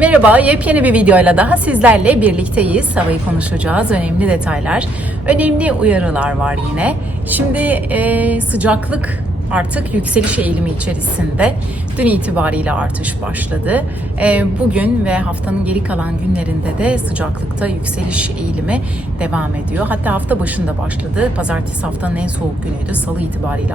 Merhaba, yepyeni bir videoyla daha sizlerle birlikteyiz. Havayı konuşacağız, önemli detaylar, önemli uyarılar var yine. Şimdi e, sıcaklık artık yükseliş eğilimi içerisinde. Dün itibariyle artış başladı. E, bugün ve haftanın geri kalan günlerinde de sıcaklıkta yükseliş eğilimi devam ediyor. Hatta hafta başında başladı. Pazartesi haftanın en soğuk günüydü. Salı itibariyle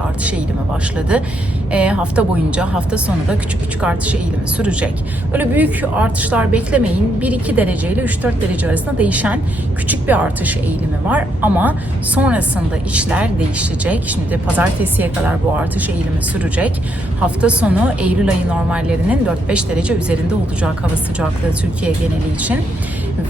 artış eğilimi başladı. E, hafta boyunca hafta sonu da küçük küçük artış eğilimi sürecek. Öyle büyük artışlar beklemeyin. 1-2 derece ile 3-4 derece arasında değişen küçük bir artış eğilimi var ama sonrasında işler değişecek. Şimdi pazartesiye kadar bu artış eğilimi sürecek. Hafta sonu Eylül ayı normallerinin 4-5 derece üzerinde olacak hava sıcaklığı Türkiye geneli için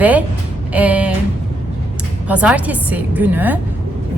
ve e, pazartesi günü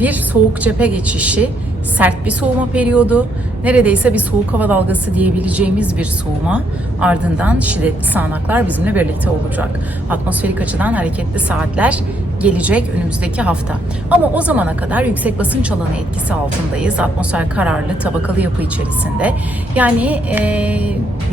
bir soğuk cephe geçişi, sert bir soğuma periyodu, neredeyse bir soğuk hava dalgası diyebileceğimiz bir soğuma ardından şiddetli sağanaklar bizimle birlikte olacak. Atmosferik açıdan hareketli saatler gelecek önümüzdeki hafta. Ama o zamana kadar yüksek basınç alanı etkisi altındayız. Atmosfer kararlı, tabakalı yapı içerisinde. Yani e,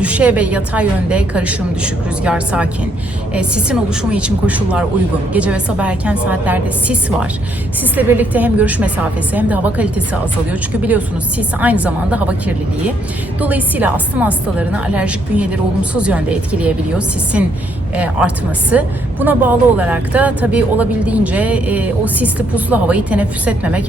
düşey ve yatay yönde karışım düşük, rüzgar sakin. E, sisin oluşumu için koşullar uygun. Gece ve sabah erken saatlerde sis var. Sisle birlikte hem görüş mesafesi hem de hava kalitesi azalıyor. Çünkü biliyorsunuz sis aynı zamanda hava kirliliği. Dolayısıyla astım hastalarını alerjik bünyeleri olumsuz yönde etkileyebiliyor sisin e, artması. Buna bağlı olarak da tabii olabildiğince e, o sisli puslu havayı teneffüs etmemek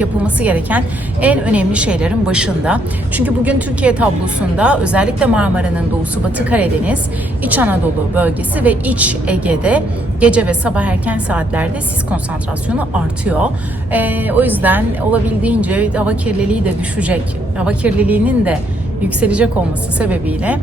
yapılması gereken en önemli şeylerin başında. Çünkü bugün Türkiye tablosunda özellikle Marmara'nın doğusu, Batı Karadeniz, İç Anadolu bölgesi ve İç Ege'de gece ve sabah erken saatlerde sis konsantrasyonu artıyor. E, o yüzden olabildiğince hava kirliliği de düşecek. Hava kirliliğinin de yükselecek olması sebebiyle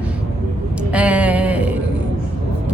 e,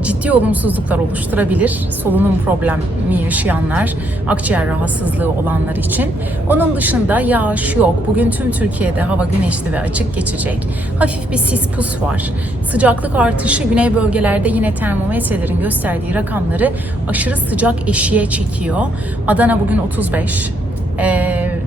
ciddi olumsuzluklar oluşturabilir. Solunum problemi yaşayanlar, akciğer rahatsızlığı olanlar için. Onun dışında yağış yok. Bugün tüm Türkiye'de hava güneşli ve açık geçecek. Hafif bir sis pus var. Sıcaklık artışı güney bölgelerde yine termometrelerin gösterdiği rakamları aşırı sıcak eşiğe çekiyor. Adana bugün 35. Ee,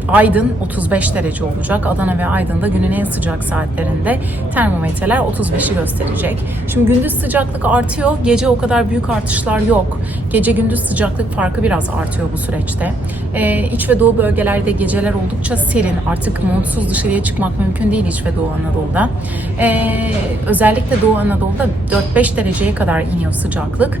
Aydın 35 derece olacak. Adana ve Aydın'da günün en sıcak saatlerinde termometreler 35'i gösterecek. Şimdi gündüz sıcaklık artıyor. Gece o kadar büyük artışlar yok. Gece gündüz sıcaklık farkı biraz artıyor bu süreçte. Ee, iç ve doğu bölgelerde geceler oldukça serin. Artık montsuz dışarıya çıkmak mümkün değil iç ve doğu Anadolu'da. Ee, özellikle Doğu Anadolu'da 4-5 dereceye kadar iniyor sıcaklık.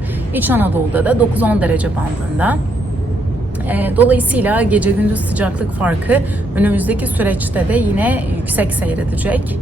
İç Anadolu'da da 9-10 derece bandında. E, Dolayısıyla gece gündüz sıcaklık farkı önümüzdeki süreçte de yine yüksek seyredecek.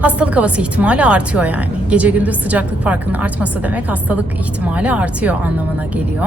Hastalık havası ihtimali artıyor yani. Gece gündüz sıcaklık farkının artması demek hastalık ihtimali artıyor anlamına geliyor.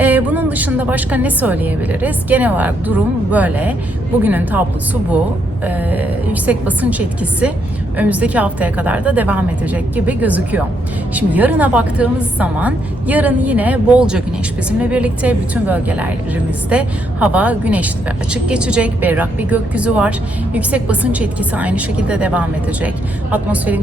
Ee, bunun dışında başka ne söyleyebiliriz? Genel olarak durum böyle. Bugünün tablosu bu. Ee, yüksek basınç etkisi önümüzdeki haftaya kadar da devam edecek gibi gözüküyor. Şimdi yarına baktığımız zaman yarın yine bolca güneş bizimle birlikte bütün bölgelerimizde hava güneşli ve açık geçecek. Berrak bir gökyüzü var. Yüksek basınç etkisi aynı şekilde devam edecek. Atmosferin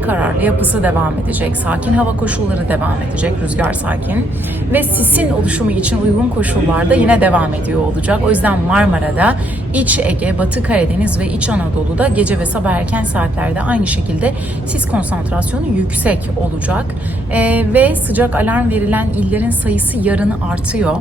kararlı yapısı devam edecek. Sakin hava koşulları devam edecek. Rüzgar sakin. Ve sisin oluşumu için uygun koşullarda yine devam ediyor olacak. O yüzden Marmara'da, İç Ege, Batı Karadeniz ve İç Anadolu'da gece ve sabah erken saatlerde aynı şekilde sis konsantrasyonu yüksek olacak. Ee, ve sıcak alarm verilen illerin sayısı yarın artıyor.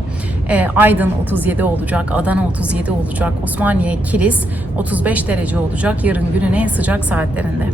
Ee, Aydın 37 olacak, Adana 37 olacak, Osmaniye, Kilis 35 derece olacak yarın günün en sıcak saatlerinde.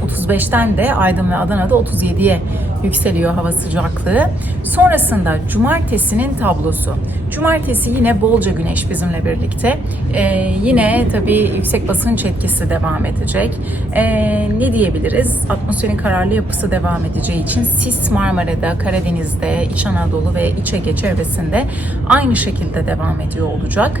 35'ten de Aydın ve Adana'da 37'ye yükseliyor hava sıcaklığı. Sonrasında cumartesinin tablosu. Cumartesi yine bolca güneş bizimle birlikte. Ee, yine tabii yüksek basınç etkisi devam edecek. Ee, ne diyebiliriz? Atmosferin kararlı yapısı devam edeceği için sis Marmara'da, Karadeniz'de, İç Anadolu ve İç Ege çevresinde aynı şekilde devam ediyor olacak.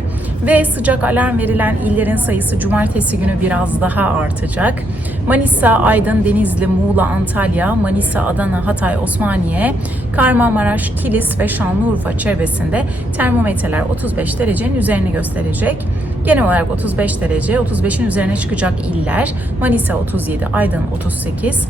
Ve sıcak alarm verilen illerin sayısı cumartesi günü biraz daha artacak. Manisa, Aydın, Denizli, Muğla, Antalya, Manisa, Adana, Hatay, Osmaniye, Kahramanmaraş, Kilis ve Şanlıurfa çevresinde termometreler 35 derecenin üzerini gösterecek. Genel olarak 35 derece, 35'in üzerine çıkacak iller Manisa 37, Aydın 38,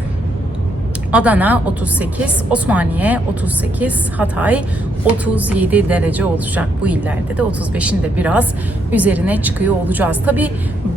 Adana 38, Osmaniye 38, Hatay 37 derece olacak. Bu illerde de 35'in de biraz üzerine çıkıyor olacağız. Tabi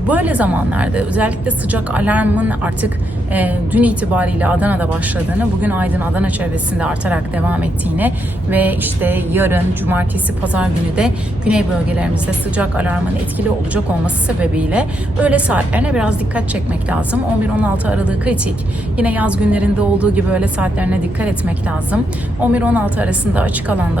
böyle zamanlarda özellikle sıcak alarmın artık e, dün itibariyle Adana'da başladığını, bugün Aydın Adana çevresinde artarak devam ettiğini ve işte yarın cumartesi pazar günü de güney bölgelerimizde sıcak alarmın etkili olacak olması sebebiyle öğle saatlerine biraz dikkat çekmek lazım. 11-16 aralığı kritik. Yine yaz günlerinde olduğu gibi öğle saatlerine dikkat etmek lazım. 11-16 arasında açık alanda,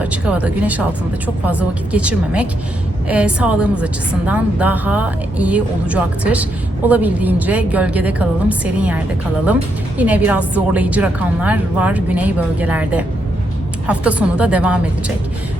açık havada, güneş altında çok fazla vakit geçirmemek e, sağlığımız açısından daha iyi olacaktır. Olabildiğince gölgede kalalım, serin yerde kalalım. Yine biraz zorlayıcı rakamlar var güney bölgelerde hafta sonu da devam edecek.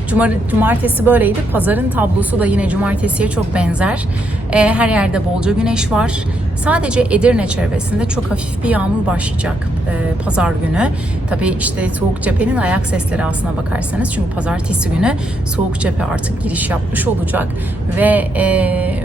Cumar cumartesi böyleydi. Pazarın tablosu da yine cumartesiye çok benzer. Ee, her yerde bolca güneş var. Sadece Edirne çevresinde çok hafif bir yağmur başlayacak e, pazar günü. Tabii işte soğuk cephenin ayak sesleri aslına bakarsanız. Çünkü pazartesi günü soğuk cephe artık giriş yapmış olacak. Ve e,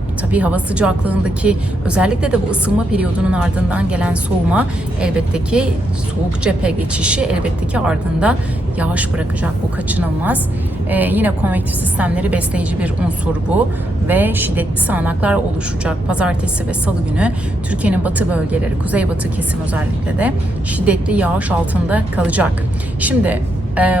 tabii hava sıcaklığındaki özellikle de bu ısınma periyodunun ardından gelen soğuma elbette ki soğuk cephe geçişi elbette ki ardında yağış bırakacak bu kaçınılmaz. Ee, yine konvektif sistemleri besleyici bir unsur bu ve şiddetli sağanaklar oluşacak. Pazartesi ve salı günü Türkiye'nin batı bölgeleri, kuzeybatı kesim özellikle de şiddetli yağış altında kalacak. Şimdi ee,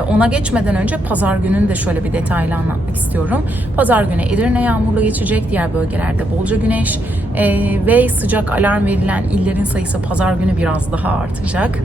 ona geçmeden önce pazar gününü de şöyle bir detaylı anlatmak istiyorum. Pazar günü Edirne yağmurlu geçecek. Diğer bölgelerde bolca güneş ee, ve sıcak alarm verilen illerin sayısı pazar günü biraz daha artacak.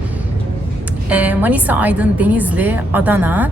Ee, Manisa, Aydın, Denizli, Adana,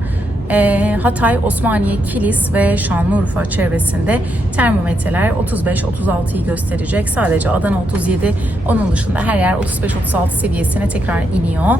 Hatay, Osmaniye, Kilis ve Şanlıurfa çevresinde termometreler 35-36'yı gösterecek. Sadece Adana 37, onun dışında her yer 35-36 seviyesine tekrar iniyor.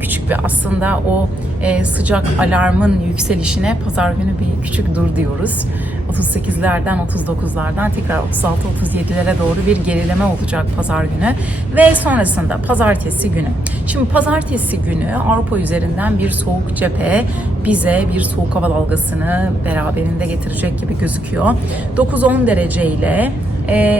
Küçük bir aslında o e, sıcak alarmın yükselişine pazar günü bir küçük dur diyoruz. 38'lerden 39'lardan tekrar 36-37'lere doğru bir gerileme olacak pazar günü ve sonrasında pazartesi günü. Şimdi pazartesi günü Avrupa üzerinden bir soğuk cephe bize bir soğuk hava dalgasını beraberinde getirecek gibi gözüküyor. 9-10 derece ile e,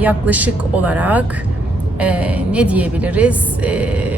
yaklaşık olarak e, ne diyebiliriz? E,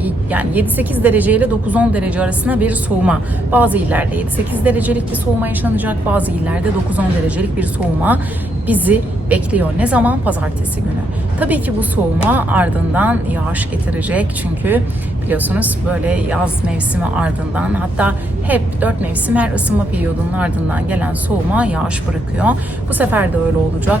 yani 7-8 derece ile 9-10 derece arasında bir soğuma. Bazı illerde 7-8 derecelik bir soğuma yaşanacak, bazı illerde 9-10 derecelik bir soğuma bizi bekliyor. Ne zaman? Pazartesi günü. Tabii ki bu soğuma ardından yağış getirecek. Çünkü biliyorsunuz böyle yaz mevsimi ardından hatta hep dört mevsim her ısınma periyodunun ardından gelen soğuma yağış bırakıyor. Bu sefer de öyle olacak.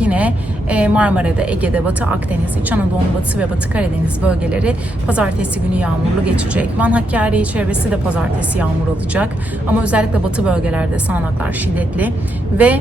Yine e, Marmara'da, Ege'de, Batı Akdeniz, İç Anadolu, Batı ve Batı Karadeniz bölgeleri pazartesi günü yağmurlu geçecek. Van Hakkari çevresi de pazartesi yağmur alacak. Ama özellikle batı bölgelerde sağanaklar şiddetli ve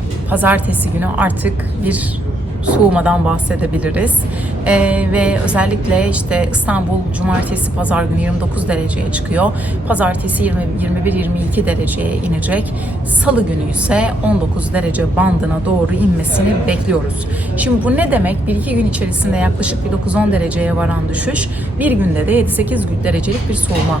pazartesi günü artık bir soğumadan bahsedebiliriz. Ee, ve özellikle işte İstanbul cumartesi pazar günü 29 dereceye çıkıyor. Pazartesi 20 21-22 dereceye inecek. Salı günü ise 19 derece bandına doğru inmesini bekliyoruz. Şimdi bu ne demek? 1-2 gün içerisinde yaklaşık bir 9-10 dereceye varan düşüş bir günde de 7-8 derecelik bir soğuma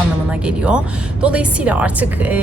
anlamına geliyor. Dolayısıyla artık e,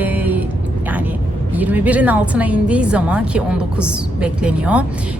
yani 21'in altına indiği zaman ki 19 bekleniyor.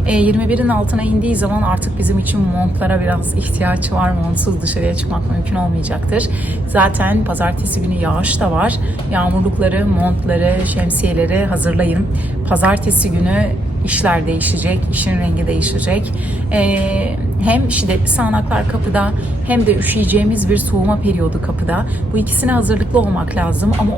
E, 21'in altına indiği zaman artık bizim için montlara biraz ihtiyaç var. Montsuz dışarıya çıkmak mümkün olmayacaktır. Zaten pazartesi günü yağış da var. Yağmurlukları, montları, şemsiyeleri hazırlayın. Pazartesi günü işler değişecek, işin rengi değişecek. Ee, hem şiddetli sağanaklar kapıda hem de üşüyeceğimiz bir soğuma periyodu kapıda. Bu ikisine hazırlıklı olmak lazım ama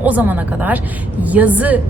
o zamana kadar yazı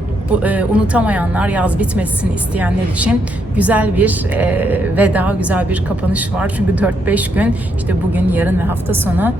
unutamayanlar, yaz bitmesini isteyenler için güzel bir e, veda, güzel bir kapanış var. Çünkü 4-5 gün işte bugün, yarın ve hafta sonu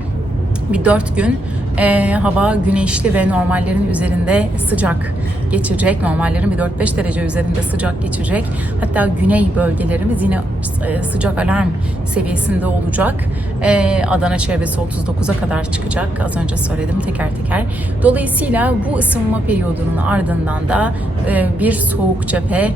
bir dört gün e, hava güneşli ve normallerin üzerinde sıcak geçecek. Normallerin bir 4-5 derece üzerinde sıcak geçecek. Hatta güney bölgelerimiz yine e, sıcak alarm seviyesinde olacak. E, Adana çevresi 39'a kadar çıkacak. Az önce söyledim teker teker. Dolayısıyla bu ısınma periyodunun ardından da e, bir soğuk cephe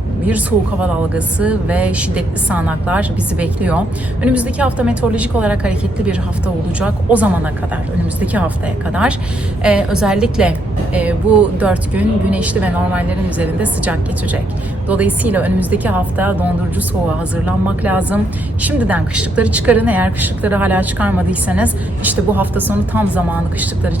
bir soğuk hava dalgası ve şiddetli sağanaklar bizi bekliyor. Önümüzdeki hafta meteorolojik olarak hareketli bir hafta olacak. O zamana kadar, önümüzdeki haftaya kadar e, özellikle e, bu dört gün güneşli ve normallerin üzerinde sıcak geçecek. Dolayısıyla önümüzdeki hafta dondurucu soğuğa hazırlanmak lazım. Şimdiden kışlıkları çıkarın. Eğer kışlıkları hala çıkarmadıysanız işte bu hafta sonu tam zamanı kışlıkları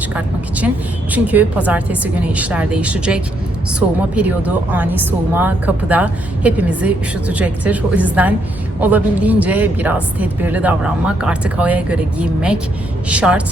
çıkartmak için. Çünkü pazartesi günü işler değişecek. Soğuma periyodu, ani soğuma kapıda hepimizi üşütecektir. O yüzden olabildiğince biraz tedbirli davranmak, artık havaya göre giyinmek şart.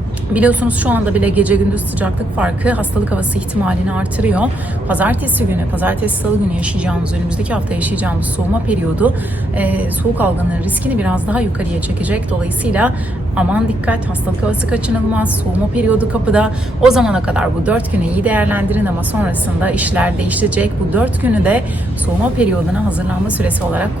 Biliyorsunuz şu anda bile gece gündüz sıcaklık farkı hastalık havası ihtimalini artırıyor. Pazartesi günü, pazartesi salı günü yaşayacağımız, önümüzdeki hafta yaşayacağımız soğuma periyodu e, soğuk algınlığının riskini biraz daha yukarıya çekecek. Dolayısıyla aman dikkat hastalık havası kaçınılmaz, soğuma periyodu kapıda. O zamana kadar bu dört günü iyi değerlendirin ama sonrasında işler değişecek. Bu dört günü de soğuma periyoduna hazırlanma süresi olarak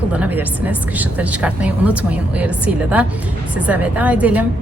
kullanabilirsiniz. Kışlıkları çıkartmayı unutmayın uyarısıyla da size veda edelim.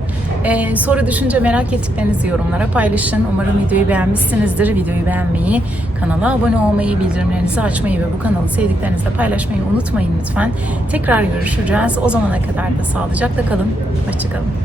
Ee, soru düşünce merak ettiklerinizi yorumlara paylaşın. Umarım videoyu beğenmişsinizdir. Videoyu beğenmeyi, kanala abone olmayı, bildirimlerinizi açmayı ve bu kanalı sevdiklerinizle paylaşmayı unutmayın lütfen. Tekrar görüşeceğiz. O zamana kadar da sağlıcakla kalın. Hoşçakalın.